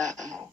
um,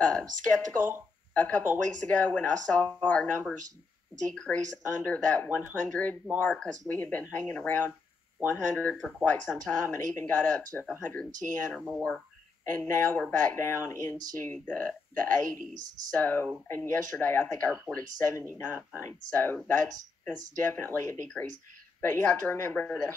uh, skeptical a couple of weeks ago when I saw our numbers decrease under that 100 mark because we had been hanging around 100 for quite some time and even got up to 110 or more. And now we're back down into the the 80s so and yesterday i think i reported 79 so that's that's definitely a decrease. But you have to remember that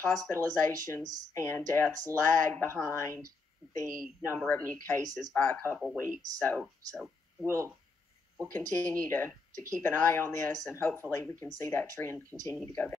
hospitalizations and deaths lag behind the number of new cases by a couple weeks. So so we'll we'll continue to to keep an eye on this and hopefully we can see that trend continue to go down